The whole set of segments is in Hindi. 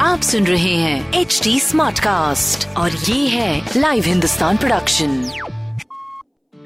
आप सुन रहे हैं एच डी स्मार्ट कास्ट और ये है लाइव हिंदुस्तान प्रोडक्शन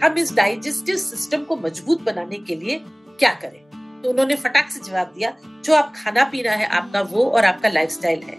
हम इस डाइजेस्टिव सिस्टम को मज़बूत बनाने के लिए क्या करें? तो उन्होंने फटाक से जवाब दिया, जो आप खाना पीना है आपका वो और आपका लाइफस्टाइल है,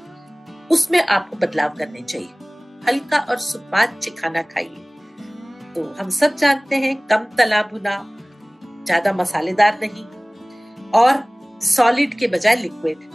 उसमें आपको बदलाव करने चाहिए। हल्का और सुपाच्य खाना खाइए। तो हम सब जानते हैं, कम तला भुना ज़्यादा मसालेदार नहीं और सॉलिड के बजाय लिक्विड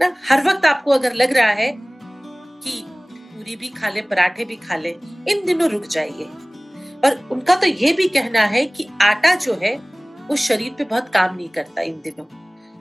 ना, हर वक्त आपको अगर लग रहा है कि पूरी भी खा ले, पराठे भी खा ले, इन दिनों रुक जाइए। और उनका तो ये भी कहना है कि आटा जो है, वो शरीर पे बहुत काम नहीं करता इन दिनों।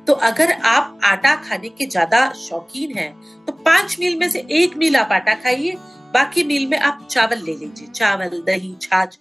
तो अगर आप आटा खाने के ज़्यादा शौकीन हैं तो पाँच मील में से एक मील आप आटा खाइए, बाकी मील में आप चावल ले लीजिए। चावल, दही, छाछ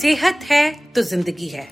सेहत है तो ज़िंदगी है।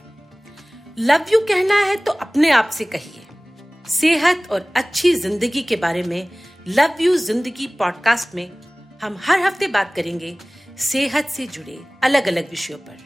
लव यू कहना है तो अपने आप से कहिए। सेहत और अच्छी ज़िंदगी के बारे में लव यू ज़िंदगी पॉडकास्ट में हम हर हफ़्ते बात करेंगे सेहत से जुड़े अलग अलग विषयों पर।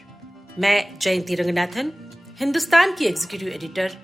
मैं जयंती रंगनाथन, हिंदुस्तान की एग्जीक्यूटिव एडिटर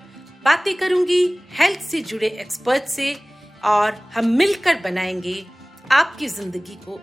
बातें करूँगी हेल्थ से जुड़े एक्सपर्ट से और हम मिलकर बनाएँगे आपकी ज़िंदगी को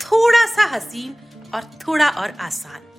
थोड़ा सा हसीन और थोड़ा और आसान।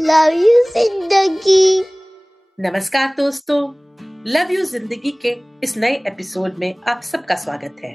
लव यू ज़िंदगी नमस्कार दोस्तों लव यू ज़िंदगी के इस नए एपिसोड में आप सबका स्वागत है।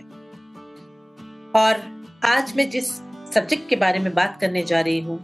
और आज मैं जिस सब्जेक्ट के बारे में बात करने जा रही हूँ,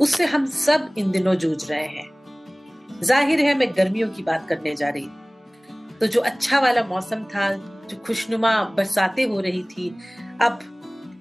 उससे हम सब इन दिनों जूझ रहे हैं। ज़ाहिर है मैं गर्मियों की बात करने जा रही हूँ। तो जो अच्छा वाला मौसम था, जो खुशनुमा बरसातें हो रही थी, अब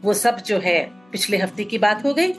वो सब जो है, पिछले हफ़्ते की बात हो गई।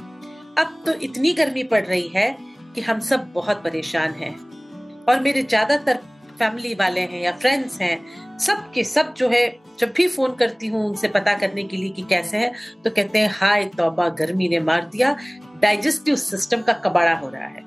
अब तो इतनी गर्मी पड़ रही है कि हम सब बहुत परेशान हैं। और मेरे ज़्यादातर फैमिली वाले हैं या फ्रेंड्स हैं, सब के सब जो है, जब भी फ़ोन करती हूँ उनसे पता करने के लिए कि कैसे है तो कहते हैं, हाय, तौबा, गर्मी ने मार दिया। डाइजेस्टिव सिस्टम का कबाड़ा हो रहा है।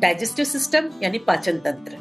डाइजेस्टिव सिस्टम यानी पाचन तंत्र।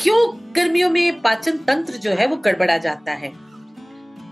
क्यों गर्मियों में पाचन तंत्र जो है वो गड़बड़ा जाता है?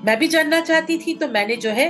मैं भी जानना चाहती थी तो मैंने जो है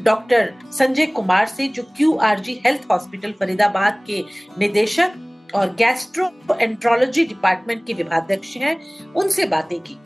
डॉक्टर संजय कुमार से, जो Q R G health hospital Faridabad के निदेशक और गैस्ट्रो एंट्रोलॉजी डिपार्टमेंट के विभागाध्यक्ष हैं, उनसे बातें की।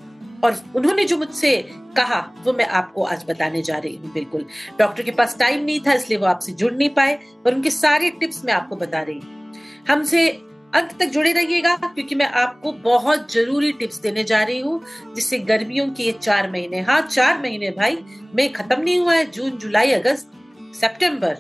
और उन्होंने जो मुझसे कहा, वो मैं आपको आज बताने जा रही हूँ, बिल्कुल। डॉक्टर के पास टाइम नहीं था, इसलिए वो आपसे जुड़ नहीं पाए, पर उनके सारे टिप्स मैं आपको बता रही हूँ। हमसे अंत तक जुड़े रहिएगा, क्योंकि मैं आपको बहुत ज़रूरी टिप्स देने जा रही हूँ, जिससे गर्मियों के ये चार महीने हाँ चार महीने भाई, मई खत्म नहीं हुआ है, जून, जुलाई, अगस्त, सितंबर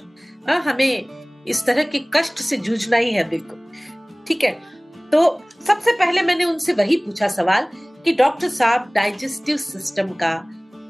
हाँ हमें इस तरह के कष्ट से जूझना ही है बिल्कुल ठीक है तो सबसे पहले मैंने उनसे वही पूछा सवाल कि डॉक्टर साहब डाइजेस्टिव सिस्टम का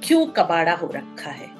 क्यों कबाड़ा हो रखा है?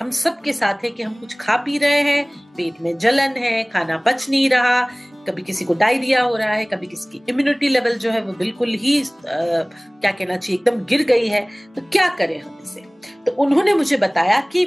हम सबके साथ है कि हम कुछ खा पी रहे हैं, पेट में जलन है, खाना पच नहीं रहा कभी किसी को डायरिया हो रहा है कभी किसी की इम्यूनिटी लेवल जो है वो बिल्कुल ही आ, क्या कहना चाहिए एकदम गिर गई है। तो क्या करें हम इसे? तो उन्होंने मुझे बताया कि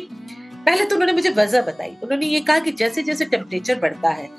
पहले तो उन्होंने मुझे वजह बताई। उन्होंने ये कहा कि जैसे जैसे टेम्परेचर बढ़ता है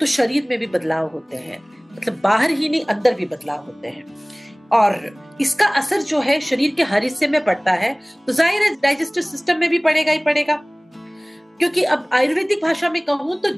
तो शरीर में भी बदलाव होते हैं। मतलब बाहर ही नहीं अंदर भी बदलाव होते हैं। और इसका असर जो है शरीर के हर हिस्से में पड़ता है। तो ज़ाहिर है डाइजेस्टिव सिस्टम में भी पड़ेगा ही पड़ेगा। क्योंकि अब आयुर्वेदिक भाषा में कहूँ तो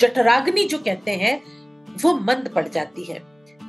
जठराग्नि जो कहते हैं, वो मंद पड़ जाती है।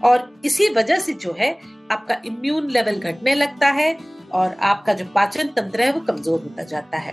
और इसी वजह से जो है, आपका इम्यून लेवल घटने लगता है और आपका जो पाचन तंत्र है, वो कमज़ोर होता जाता है।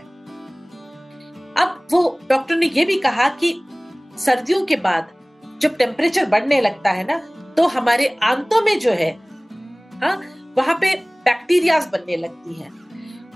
अब वो डॉक्टर ने ये भी कहा कि सर्दियों के बाद जब टेम्परेचर बढ़ने लगता है ना तो हमारे आंतों में जो है हाँ वहाँ पे बैक्टीरियाज बनने लगती हैं।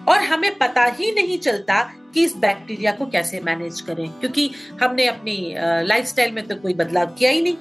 और हमें पता ही नहीं चलता कि इस बैक्टीरिया को कैसे मैनेज करें? क्योंकि हमने अपनी लाइफस्टाइल में तो कोई बदलाव किया ही नहीं।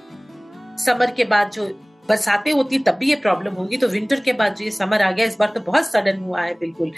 समर के बाद जो बरसातें होती, तब भी ये प्रॉब्लम होगी। तो विंटर के बाद जो ये समर आ गया, इस बार तो बहुत सडन हुआ है बिल्कुल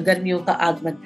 गर्मियों का आगमन।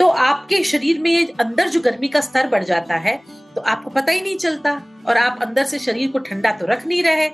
तो आपके शरीर में ये अंदर जो गर्मी का स्तर बढ़ जाता है तो आपको पता ही नहीं चलता। और आप अंदर से शरीर को ठंडा तो रख नहीं रहे।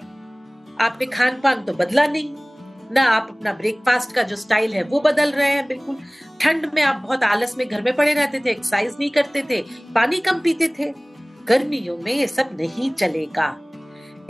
आपने खान पान तो बदला नहीं। ना आप अपना ब्रेकफास्ट का जो स्टाइल है, वो बदल रहे हैं, बिल्कुल। ठंड में आप बहुत आलस में घर में पड़े रहते थे एक्सरसाइज नहीं करते थे, पानी कम पीते थे। गर्मियों में ये सब नहीं चलेगा।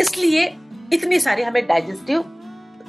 इसलिए इतने सारे हमें डाइजेस्टिव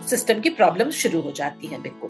सिस्टम की प्रॉब्लम शुरू हो जाती है, बिल्कुल।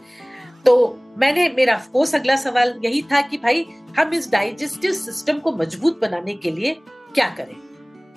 तो मैंने, मेरा फोर्स अगला सवाल यही था कि भाई, हम इस डाइजेस्टिव सिस्टम को मज़बूत बनाने के लिए क्या करें?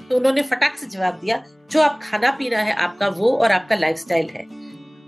तो उन्होंने फटाक से जवाब दिया, जो आप खाना पीना है आपका वो और आपका लाइफस्टाइल है।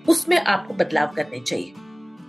उसमें आपको बदलाव करने चाहिए।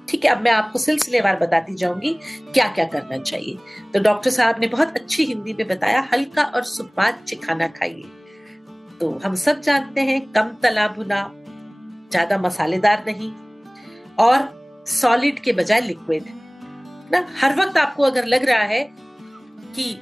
ठीक है, अब मैं आपको सिलसिलेवार बताती जाऊँगी क्या क्या करना चाहिए। तो डॉक्टर साहब ने बहुत अच्छी हिंदी में बताया, हल्का और सुपाच्य खाना खाइए। तो हम सब जानते हैं, कम तला भुना ज़्यादा मसालेदार नहीं, और सॉलिड के बजाय लिक्विड, ना? हर वक्त आपको अगर लग रहा है कि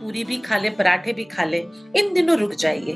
पूरी भी खा ले, पराठे भी खा ले, इन दिनों रुक जाइए।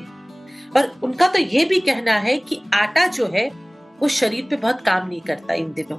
और उनका तो ये भी कहना है कि आटा जो है वो शरीर पे बहुत काम नहीं करता इन दिनों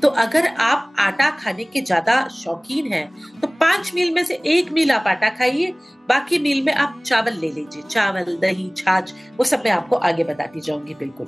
तो अगर आप आटा खाने के ज़्यादा शौकीन हैं तो पाँच मील में से एक मील आप आटा खाइए, बाकी मील में आप चावल ले लीजिए चावल, दही, छाछ, वो सब मैं आपको आगे बताती जाऊँगी बिल्कुल।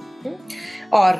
और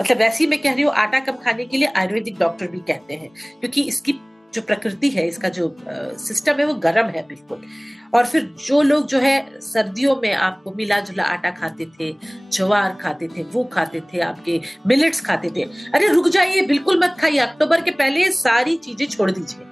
मतलब वैसे ही मैं कह रही हूँ, आटा कम खाने के लिए आयुर्वेदिक डॉक्टर भी कहते हैं, क्योंकि इसकी जो प्रकृति है, इसका जो सिस्टम है, वो गर्म है बिल्कुल। और फिर जो लोग जो है, सर्दियों में आपको मिला जुला आटा खाते थे, जवार खाते थे, वो खाते थे, आपके मिलेट्स खाते थे, अरे रुक जाइए, बिल्कुल मत खाइए, अक्टूबर के पहले सारी चीज़ें छोड़ दीजिए,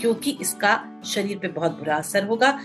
क्योंकि इसका शरीर पे बहुत बुरा असर होगा।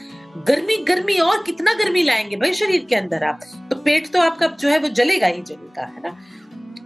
गर्मी गर्मी, और कितना गर्मी लाएँगे भाई शरीर के अंदर आप? तो पेट तो आपका जो है, वो जलेगा ही जलेगा, है ना?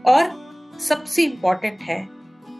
और सबसे इंपॉर्टेंट है,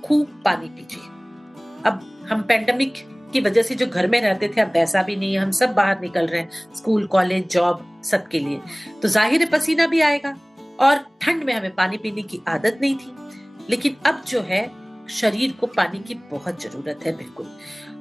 खूब पानी पीजिए। अब हम पेंडेमिक की वजह से जो घर में रहते थे, अब वैसा भी नहीं है। हम सब बाहर निकल रहे हैं स्कूल कॉलेज जॉब सबके लिए। तो ज़ाहिर है पसीना भी आएगा और ठंड में हमें पानी पीने की आदत नहीं थी। लेकिन अब जो है, शरीर को पानी की बहुत ज़रूरत है, बिल्कुल।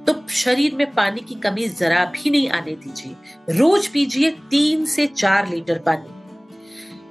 तो शरीर में पानी की कमी जरा भी नहीं आने दीजिए। रोज पीजिए तीन से चार लीटर पानी।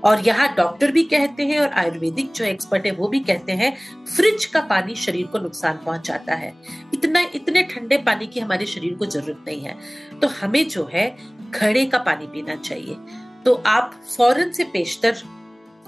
और यहाँ डॉक्टर भी कहते हैं और आयुर्वेदिक जो एक्सपर्ट है वो भी कहते हैं फ्रिज का पानी शरीर को नुकसान पहुंचाता है। इतना, इतने ठंडे पानी की हमारे शरीर को ज़रूरत नहीं है। तो हमें जो है, घड़े का पानी पीना चाहिए। तो आप फ़ौरन से पेशतर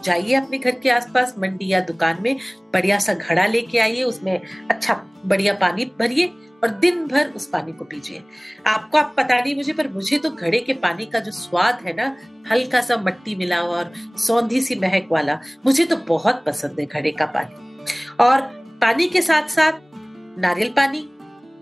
जाइए अपने घर के आसपास, मंडी या दुकान में, बढ़िया सा घड़ा लेके आइए, उसमें अच्छा बढ़िया पानी भरिए और दिन भर उस पानी को पीजिए। आपको आप पता नहीं मुझे, पर मुझे तो घड़े के पानी का जो स्वाद है ना, हल्का सा मट्टी मिला हुआ और सौंधी सी महक वाला, मुझे तो बहुत पसंद है घड़े का पानी। और पानी के साथ साथ नारियल पानी,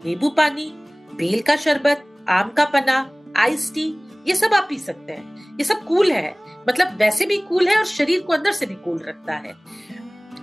नींबू पानी, बेल का शरबत, आम का पना, आइस टी, ये सब आप पी सकते हैं। ये सब कूल है। मतलब वैसे भी कूल है और शरीर को अंदर से भी कूल रखता है।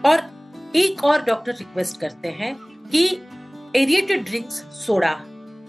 और एक और डॉक्टर रिक्वेस्ट करते हैं कि एरिएटेड ड्रिंक्स सोडा।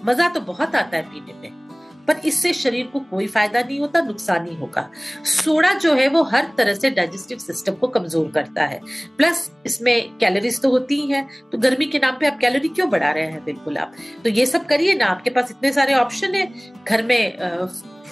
मज़ा तो बहुत आता है पीने में, पर इससे शरीर को कोई फ़ायदा नहीं होता, नुकसान ही होगा। सोडा जो है वो हर तरह से डाइजेस्टिव सिस्टम को कमज़ोर करता है। प्लस इसमें कैलोरीज तो होती ही है तो गर्मी के नाम पे आप कैलोरी क्यों बढ़ा रहे हैं बिल्कुल आप? तो ये सब करिए ना, आपके पास इतने सारे ऑप्शन है, घर में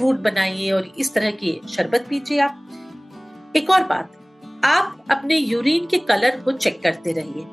फ्रूट बनाइए और इस तरह की शरबत पीजिए आप। एक और बात, आप अपने यूरिन के कलर को चेक करते रहिए।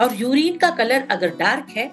और यूरिन का कलर अगर डार्क है,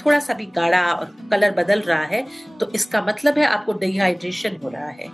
थोड़ा सा भी गाढ़ा और कलर बदल रहा है तो इसका मतलब है आपको डिहाइड्रेशन हो रहा है।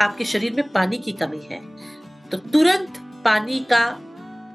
आपके शरीर में पानी की कमी है। तो तुरंत पानी का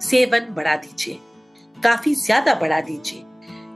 सेवन बढ़ा दीजिए। काफ़ी ज़्यादा बढ़ा दीजिए।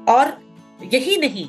और यही नहीं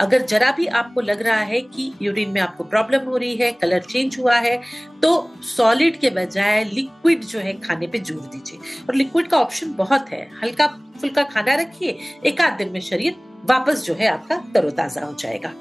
अगर जरा भी आपको लग रहा है कि यूरिन में आपको प्रॉब्लम हो रही है, कलर चेंज हुआ है तो सॉलिड के बजाय लिक्विड जो है खाने पे ज़ोर दीजिए। और लिक्विड का ऑप्शन बहुत है। हल्का फुल्का खाना रखिए एक आध दिन में शरीर वापस जो है आपका तरोताजा हो जाएगा।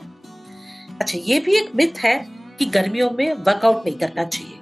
अच्छा ये भी एक मिथ है कि गर्मियों में वर्कआउट नहीं करना चाहिए।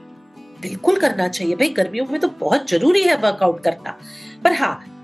बिल्कुल करना चाहिए। भाई, गर्मियों में तो बहुत ज़रूरी है वर्कआउट करना। पर हाँ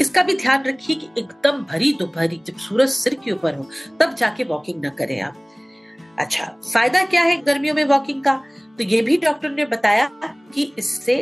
इसका भी ध्यान रखिए कि एकदम भरी दोपहरी जब सूरज सिर के ऊपर हो, तब जाके वॉकिंग ना करें आप। अच्छा फ़ायदा क्या है गर्मियों में वॉकिंग का? तो ये भी डॉक्टर ने बताया कि इससे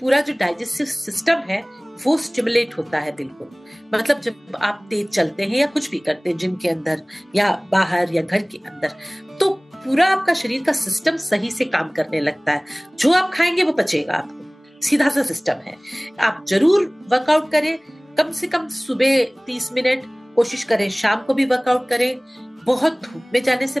पूरा जो डाइजेस्टिव सिस्टम है, वो स्टिमुलेट होता है बिल्कुल। मतलब जब आप तेज चलते हैं या कुछ भी करते हैं जिम के अंदर या बाहर या घर के अंदर तो पूरा आपका शरीर का सिस्टम सही से काम करने लगता है। जो आप खाएँगे, वो पचेगा आपको। सीधा सा सिस्टम है। आप ज़रूर वर्कआउट करें कम से कम सुबह तीस मिनट कोशिश करें, शाम को भी वर्कआउट करें। बहुत धूप में जाने से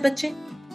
बचें।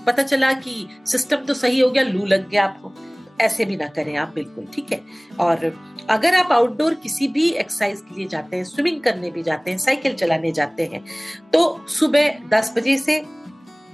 पता चला कि सिस्टम तो सही हो गया, लू लग गया आपको। ऐसे भी ना करें आप, बिल्कुल, ठीक है? और अगर आप आउटडोर किसी भी एक्सरसाइज के लिए जाते हैं स्विमिंग करने भी जाते हैं साइकिल चलाने जाते हैं तो सुबह दस बजे से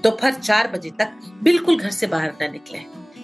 दोपहर चार बजे तक बिल्कुल घर से बाहर ना निकले।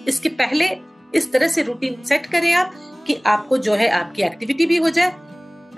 इसके पहले इस तरह से रूटीन सेट करें आप कि आपको जो है आपकी एक्टिविटी भी हो जाए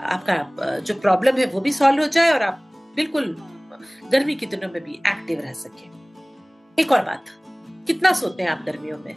आपका जो प्रॉब्लम है वो भी सॉल्व हो जाए और आप बिल्कुल गर्मी के दिनों में भी एक्टिव रह सके। एक और बात, कितना सोते हैं आप गर्मियों में?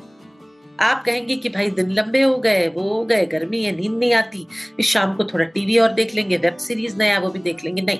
आप कहेंगे कि भाई दिन लंबे हो गए, वो हो गए, गर्मी है, नींद नहीं आती। फिर शाम को थोड़ा टीवी और देख लेंगे वेब सीरीज़ नया, वो भी देख लेंगे। नहीं।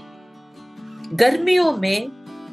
गर्मियों में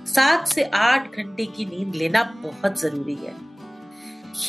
सात से आठ घंटे की नींद लेना बहुत ज़रूरी है।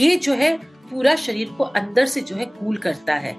ये जो है पूरा शरीर को अंदर से जो है कूल करता है।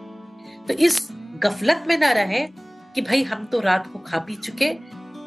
तो इस गफलत में ना रहे कि भाई हम तो रात को खा पी चुके,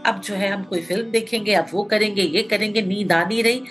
अब जो है हम कोई फ़िल्म देखेंगे, अब वो करेंगे, ये करेंगे, नींद आ नहीं रही।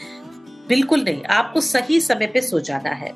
बिल्कुल नहीं, आपको सही समय पे सो जाना है।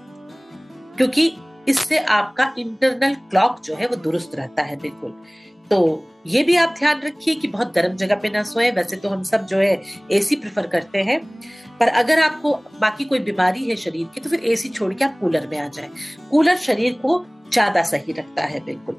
क्योंकि इससे आपका इंटरनल क्लॉक जो है वो दुरुस्त रहता है, बिल्कुल। तो ये भी आप ध्यान रखिए कि बहुत गर्म जगह पे ना सोए। वैसे तो हम सब जो है एसी प्रेफर करते हैं। पर अगर आपको बाकी कोई बीमारी है शरीर की तो फिर एसी छोड़ के आप कूलर में आ जाए। कूलर शरीर को ज़्यादा सही रखता है, बिल्कुल।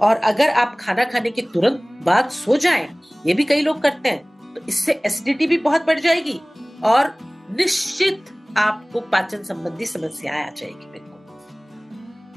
और अगर आप खाना खाने के तुरंत बाद सो जाएँ, ये भी कई लोग करते हैं तो इससे एसिडिटी भी बहुत बढ़ जाएगी और निश्चित आपको पाचन संबंधी समस्याएँ आ जाएगी, बिल्कुल।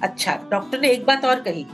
अच्छा डॉक्टर ने एक बात और कही।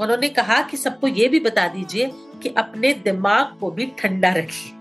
उन्होंने कहा कि सबको ये भी बता दीजिए कि अपने दिमाग को भी ठंडा रखिए।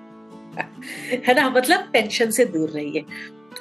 है ना? मतलब टेंशन से दूर रहिए।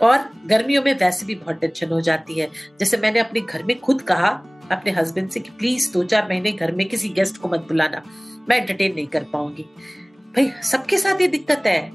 और गर्मियों में वैसे भी बहुत टेंशन हो जाती है। जैसे मैंने अपने घर में खुद कहा, अपने हस्बैंड से कि प्लीज़ दो चार महीने घर में किसी गेस्ट को मत बुलाना। मैं एंटरटेन नहीं कर पाऊँगी। भाई, सबके साथ ये दिक्कत है।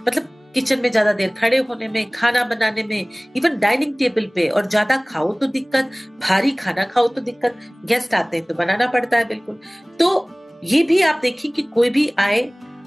मतलब किचन में ज़्यादा देर खड़े होने में, खाना बनाने में इवन डाइनिंग टेबल पे और ज़्यादा खाओ तो दिक्कत, भारी खाना खाओ तो दिक्कत गेस्ट आते हैं तो बनाना पड़ता है बिल्कुल। तो ये भी आप देखिए कि कोई भी आए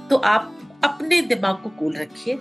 तो आप अपने दिमाग को कूल रखिए।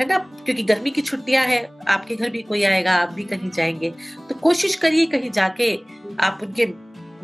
है ना? क्योंकि गर्मी की छुट्टियाँ हैं, आपके घर भी कोई आएगा, आप भी कहीं जाएँगे। तो कोशिश करिए कहीं जाके आप उनके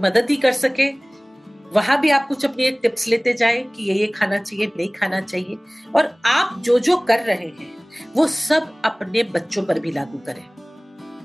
मदद ही कर सके। वहाँ भी आप कुछ अपनी टिप्स लेते जाए कि ये ये खाना चाहिए, नहीं खाना चाहिए। और आप जो जो कर रहे हैं, वो सब अपने बच्चों पर भी लागू करें।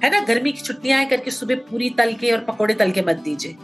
है ना? गर्मी की छुट्टियाँ करके सुबह पूरी तल के और पकौड़े तल के मत दीजिए।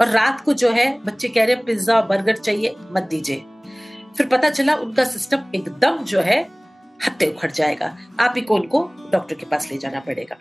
और रात को जो है, बच्चे कह रहे हैं, पिज्जा और बर्गर चाहिए, मत दीजिए। फिर पता चला उनका सिस्टम एकदम जो है हत्ते उखड़ जाएगा। आप ही को उनको डॉक्टर के पास ले जाना पड़ेगा।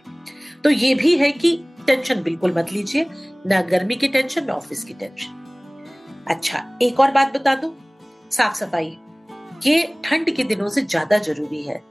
तो ये भी है कि टेंशन बिल्कुल मत लीजिए, ना गर्मी की टेंशन, ना ऑफ़िस की टेंशन। अच्छा एक और बात बता दू। साफ़ सफ़ाई ये ठंड के दिनों से ज़्यादा ज़रूरी है।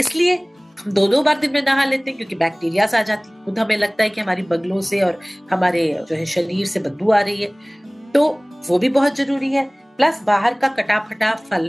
इसलिए हम दो दो बार दिन में नहा लेते हैं क्योंकि बैक्टीरिया आ जाती खुद हमें लगता है कि हमारी बगलों से और हमारे जो है शरीर से बदबू आ रही है। तो वो भी बहुत ज़रूरी है। प्लस बाहर का कटा फटा फल,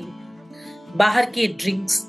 बाहर के ड्रिंक्स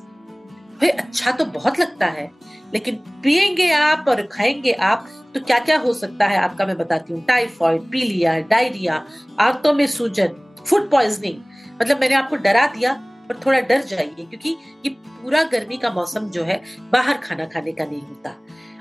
भाई अच्छा तो बहुत लगता है, लेकिन पिएँगे आप और खाएँगे आप तो क्या क्या हो सकता है आपका मैं बताती हूँ। टाइफॉइड, पीलिया, डायरिया, आंतों में सूजन, फ़ूड पॉइजनिंग। मतलब मैंने आपको डरा दिया, पर थोड़ा डर जाइए, क्योंकि ये पूरा गर्मी का मौसम जो है, बाहर खाना खाने का नहीं होता।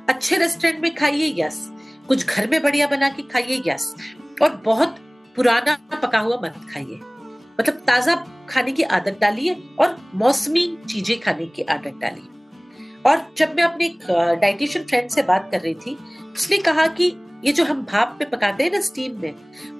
अच्छे रेस्टोरेंट में खाइए यस कुछ घर में बढ़िया बना के खाइए यस और बहुत पुराना पका हुआ मत खाइए। मतलब ताज़ा खाने की आदत डालिए और मौसमी चीज़ें खाने की आदत डालिए और जब मैं अपने डाइटिशियन फ्रेंड से बात कर रही थी, उसने कहा कि ये जो हम भाप पे पकाते हैं ना स्टीम में,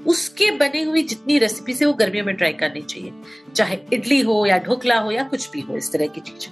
उसके बने हुई जितनी रेसिपी से वो गर्मियों में ट्राई करनी चाहिए। चाहे इडली हो या ढोकला हो या कुछ भी हो, इस तरह की चीज़।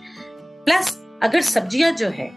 प्लस अगर सब्ज़ियाँ जो है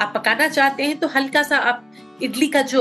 आप पकाना चाहते हैं तो हल्का सा आप इडली का जो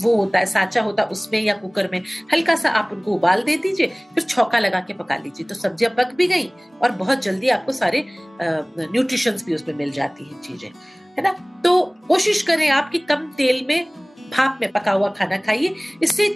वो होता है, साचा होता है, उसमें या कुकर में हल्का सा आप उनको उबाल दे दीजिए, फिर छौका लगा के पका लीजिए। तो सब्ज़ियाँ पक भी गई और बहुत जल्दी आपको सारे न्यूट्रिशन भी उसमें मिल जाती है चीज़ें, है ना? तो कोशिश करें आपकी कम तेल में भाप में पका हुआ खाना खाइए। इससे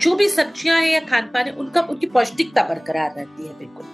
जो भी सब्ज़ियाँ हैं या खान पान है, उनका, उनकी पौष्टिकता बरकरार रहती है, बिल्कुल।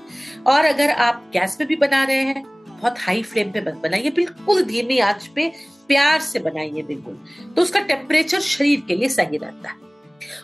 और अगर आप गैस पे भी बना रहे हैं बहुत हाई फ्लेम पे मत बनाइए, बिल्कुल धीमी आँच पे प्यार से बनाइए बिल्कुल। तो उसका टेम्परेचर शरीर के लिए सही रहता है।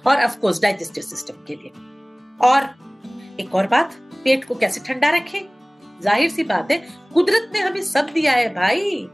और अफकोर्स डाइजेस्टिव सिस्टम के लिए। और एक और बात, पेट को कैसे ठंडा रखें? ज़ाहिर सी बात है, कुदरत ने हमें सब दिया है भाई।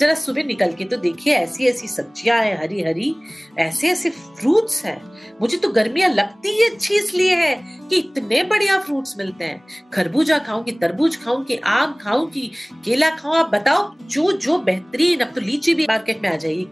जरा सुबह निकल के तो देखिए, ऐसी ऐसी सब्ज़ियाँ हैं, हरी हरी, ऐसे ऐसे फ्रूट्स हैं। मुझे तो गर्मियाँ लगती ही अच्छी इसलिए है कि इतने बढ़िया फ्रूट्स मिलते हैं। खरबूजा खाऊं कि तरबूज खाऊं कि आम खाऊं कि केला खाऊं, आप बताओ, जो जो बेहतरीन, अब तो लीची भी मार्केट में आ जाएगी।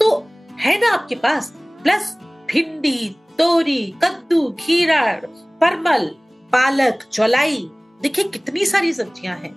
तो है ना आपके पास? प्लस भिंडी, तोरी, कद्दू, खीरा, परमल, पालक, चौलाई, देखिए कितनी सारी सब्ज़ियाँ हैं।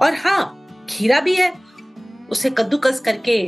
और हाँ खीरा भी है उसे कद्दूकस करके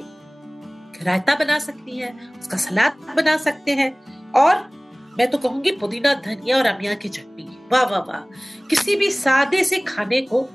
रायता बना सकती है, उसका सलाद बना सकते हैं। और मैं तो कहूँगी पुदीना, धनिया और अमिया की चटनी। वाह वाह वाह। किसी भी सादे से खाने को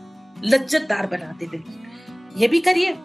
लज्जतदार बना दे बिल्कुल ये भी करिए।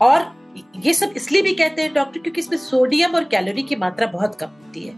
और ये सब इसलिए भी कहते हैं डॉक्टर, क्योंकि इसमें सोडियम और कैलोरी की मात्रा बहुत कम होती है।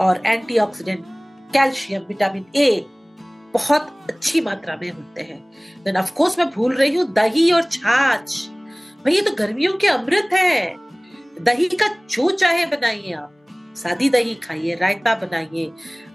और एंटीऑक्सीडेंट, कैल्शियम, विटामिन ए बहुत अच्छी मात्रा में होते हैं। देन ऑफ़ कोर्स मैं भूल रही हूँ, दही और छाछ। भाई, ये तो गर्मियों के अमृत है। दही का जो चाहे बनाइए आप। सादी दही खाइए, रायता बनाइए,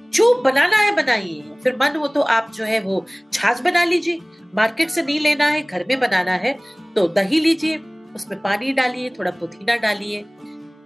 जो बनाना है बनाइए। फिर मन हो तो आप जो है वो छाछ बना लीजिए। मार्केट से नहीं लेना है, घर में बनाना है तो दही लीजिए, उसमें पानी डालिए, थोड़ा पुदीना डालिए,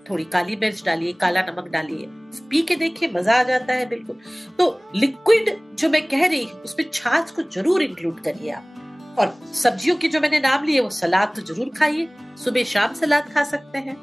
थोड़ी काली मिर्च डालिए, काला नमक डालिए। पी के देखिए, मज़ा आ जाता है बिल्कुल। तो लिक्विड जो मैं कह रही हूँ, उसमें छाछ को ज़रूर इंक्लूड करिए आप। और सब्जियों के जो मैंने नाम लिए, वो सलाद तो ज़रूर खाइए। सुबह शाम सलाद खा सकते हैं।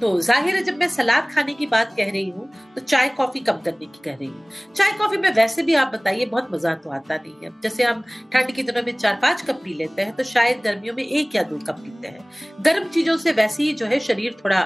तो ज़ाहिर है, जब मैं सलाद खाने की बात कह रही हूँ तो चाय कॉफ़ी कम करने की कह रही हूँ। चाय कॉफ़ी में वैसे भी आप बताइए, बहुत मज़ा तो आता नहीं है। जैसे हम ठंड के दिनों में चार पाँच कप पी लेते हैं तो शायद गर्मियों में एक या दो कप पीते हैं। गर्म चीज़ों से वैसे ही जो है, शरीर थोड़ा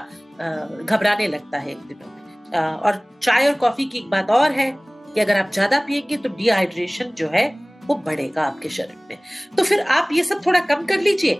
घबराने लगता है इन दिनों में। और चाय और कॉफ़ी की एक बात और है कि अगर आप ज़्यादा पिएँगे तो डिहाइड्रेशन जो है वो बढ़ेगा आपके शरीर में। तो फिर आप ये सब थोड़ा कम कर लीजिए,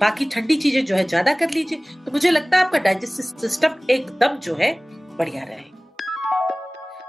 बाकी ठंडी चीज़ें जो है ज़्यादा कर लीजिए तो मुझे लगता है आपका डाइजेस्टिव सिस्टम एकदम जो है बढ़िया रहे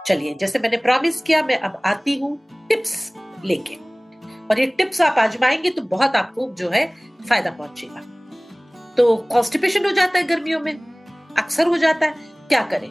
चलिए, जैसे मैंने प्रॉमिस किया, मैं अब आती हूँ टिप्स लेके। और ये टिप्स आप आजमाएँगे तो बहुत आपको जो है फ़ायदा पहुंचेगा। तो कॉन्स्टिपेशन हो जाता है गर्मियों में, अक्सर हो जाता है, क्या करें?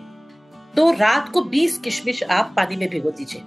तो रात को 20 किशमिश आप पानी में भिगो दीजिए।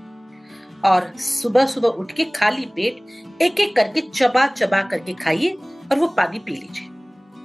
और सुबह सुबह उठ के खाली पेट एक एक करके चबा चबा करके खाइए और वो पानी पी लीजिए।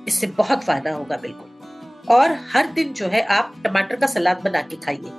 इससे बहुत फ़ायदा होगा बिल्कुल। और हर दिन जो है आप टमाटर का सलाद बना के खाइए।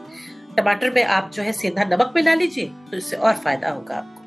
टमाटर में आप जो है सेंधा नमक मिला लीजिए तो इससे और फ़ायदा होगा आपको।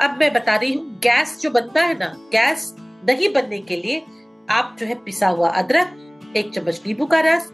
अब मैं बता रही हूँ, गैस जो बनता है ना, गैस नहीं बनने के लिए आप जो है पिसा हुआ अदरक, एक चम्मच नींबू का रस,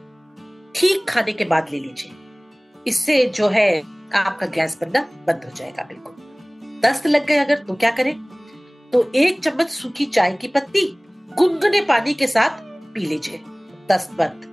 ठीक खाने के बाद ले लीजिए। इससे जो है आपका गैस बनना बंद हो जाएगा, बिल्कुल। दस्त लग गए अगर तो क्या करें? तो एक चम्मच सूखी चाय की पत्ती गुनगुने पानी के साथ पी लीजिए। दस्त बंद।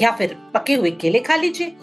या फिर पके हुए केले खा लीजिए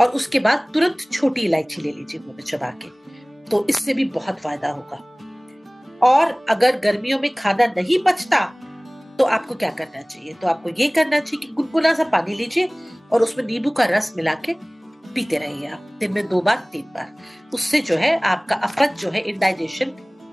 और उसके बाद तुरंत छोटी इलायची ले लीजिए मुँह में चबा के। तो इससे भी बहुत फ़ायदा होगा। और अगर गर्मियों में खाना नहीं पचता तो आपको क्या करना चाहिए? तो आपको ये करना चाहिए कि गुनगुना सा पानी लीजिए और उसमें नींबू का रस मिला के पीते रहिए आप, दिन में दो बार, तीन बार। उससे जो है, आपका अपच जो है इनडाइजेशन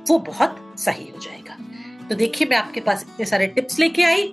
वो बहुत सही हो जाएगा। तो देखिए, मैं आपके पास इतने सारे टिप्स लेके आई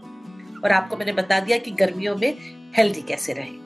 और आपको मैंने बता दिया कि गर्मियों में हेल्दी कैसे रहे।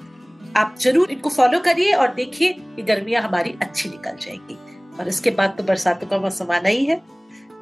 आप ज़रूर इनको फॉलो करिए और देखिए कि गर्मियाँ हमारी अच्छी निकल जाएँगी। और इसके बाद तो बरसातों का मौसम आना ही है।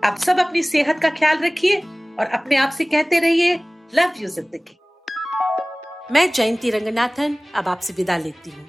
आप सब अपनी सेहत का ख्याल रखिए और अपने आप से कहते रहिए लव यू ज़िंदगी. मैं जयंती रंगनाथन अब आपसे विदा लेती हूँ।